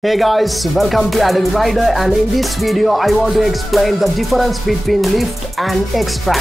Hey guys, welcome to Adobe Rider and in this video I want to explain the difference between lift and extract.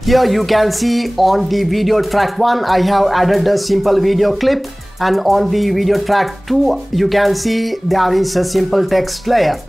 Here you can see on the video track 1 I have added a simple video clip and on the video track 2 you can see there is a simple text layer.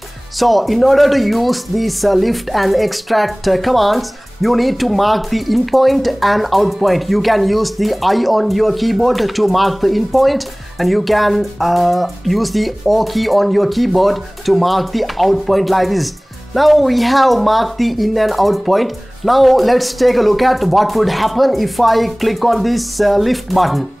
So in order to use these uh, lift and extract uh, commands you need to mark the in point and out point. You can use the I on your keyboard to mark the in point and you can uh, use the O key on your keyboard to mark the out point like this. Now we have marked the in and out point. Now let's take a look at what would happen if I click on this uh, lift button.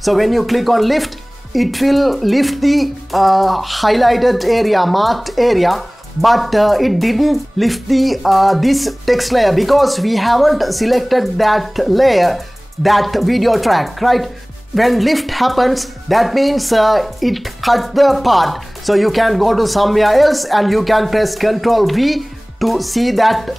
So when you click on lift, it will lift the uh, highlighted area, marked area, but uh, it didn't lift the uh, this text layer because we haven't selected that layer, that video track, right? When lift happens, that means uh, it cut the part. So you can go to somewhere else and you can press Ctrl V to see that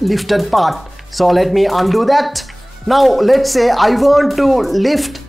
lifted part. So let me undo that. Now let's say I want to lift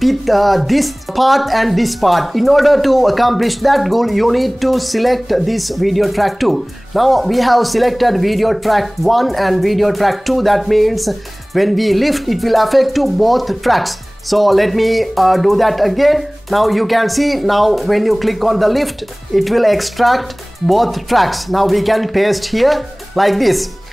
with uh, this part and this part. In order to accomplish that goal you need to select this video track 2 now we have selected video track 1 and video track 2 that means when we lift it will affect to both tracks. So let me uh, do that again. Now you can see now when you click on the lift it will extract both tracks. Now we can paste here like this.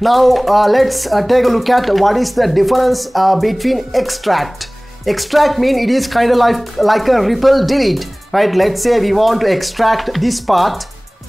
Now uh, let's uh, take a look at what is the difference uh, between extract extract mean it is kind of like like a ripple delete right? Let's say we want to extract this part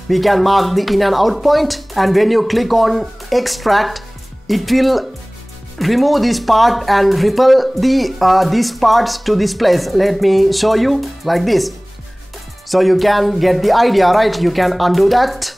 we can mark the in and out point and when you click on extract it will remove this part and ripple the uh, these parts to this place. Let me show you like this. So you can get the idea right? You can undo that.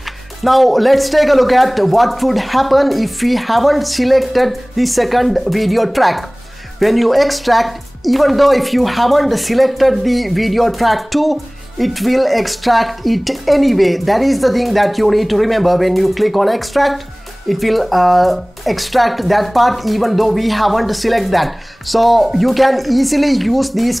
Now let's take a look at what would happen if we haven't selected the second video track when you extract even though if you haven't selected the video track 2 it will extract it anyway. That is the thing that you need to remember. When you click on extract it will uh, extract that part even though we haven't select that. So you can easily use these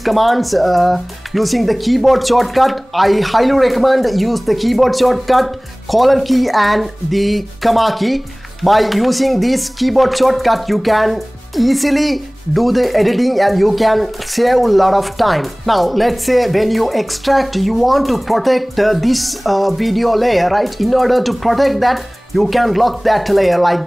commands uh, using the keyboard shortcut. I highly recommend use the keyboard shortcut colon key and the comma key. By using this keyboard shortcut you can easily do the editing and you can save a lot of time. Now let's say when you extract you want to protect uh, this uh, video layer right? In order to protect that you can lock that layer like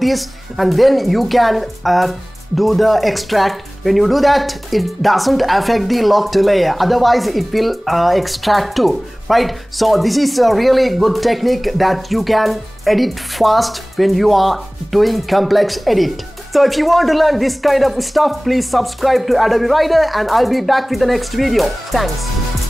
this and then you can uh, do the extract. When you do that it doesn't affect the locked layer. Otherwise it will uh, extract too right? So this is a really good technique that you can edit fast when you are doing complex edit so if you want to learn this kind of stuff, please subscribe to Adobe Rider and I'll be back with the next video. Thanks.